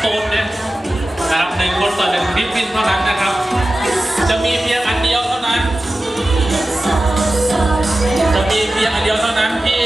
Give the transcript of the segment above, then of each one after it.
โซนเนี่ยนะครับหนึ่งคนต่อหนึ่งพิทวินเท่านั้นนะครับ จะมีเพียงอันเดียวเท่านั้น จะมีเพียงอันเดียวเท่านั้นที่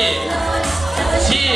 ที่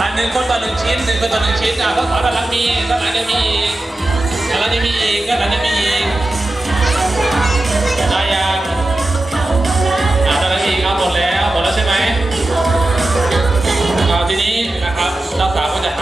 อันหนึ่งคนต่อหนึ่งชิ้นหนึ่งคนต่อหนึ่งชิ้นอะต้องขอด้านหลังมีด้านหลังยังมีอีกด้านหลังยังมีอีกด้านหลังยังมีอีกได้ยังอะด้านหลังมีอีกเอาหมดแล้วหมดแล้วใช่ไหมเอาทีนี้นะครับเจ้าสาวก็จะหัน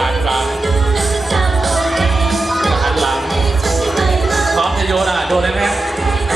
โยนอ่เลยไหม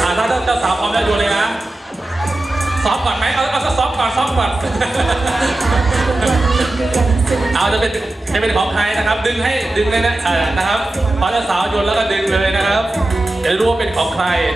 อ่ถ้าเจ้าสาวพร้อมแล้วโยนเลยนะซ้อมก่อนไหมเอาเอาซ้อมก่อนซ้อมก่อนเอาจะเป็นจะเป็นของใครนะครับ ดึงให้ดึงเลยนะเออนะครับพอเจ้าสาวโยนแล้วก็ดึงเลยนะครับเดี๋ยวรู้ว่าเป็นของใครอ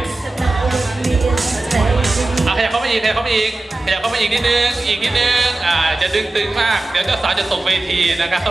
ะขยับเข้ามาอีกขยับเข้ามาอีกขยับเข้ามาอีกนิดนึงอีกนิดนึงอ่าจะดึงตึงมากเดี๋ยวเจ้าสาวจะตกเวทีนะครับ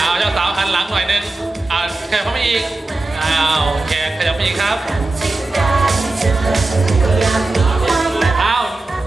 เอาเจ้าสาวหันหลังหน่อยนึงอ่าขยับเข้ามาอีก อ้าวแขกขยับมาอีกครับอ้าว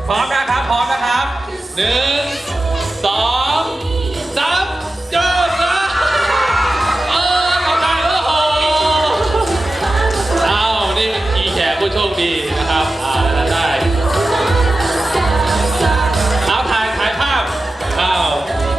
พร้อมนะครับพร้อมนะครับหนึ่งสองสามโยนนะเออเอาได้โอ้โหอ้าวนี่อีแขกผู้โชคดีนะครับอ่าได้ได้เอาถ่ายถ่ายภาพอ้าว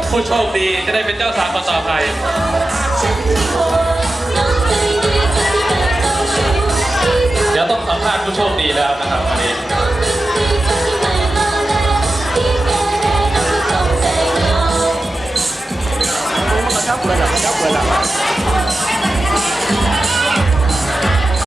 ผู้โชคดีจะได้เป็นเจ้าสาวคนต่อไป โชคดีแล้วนะครับ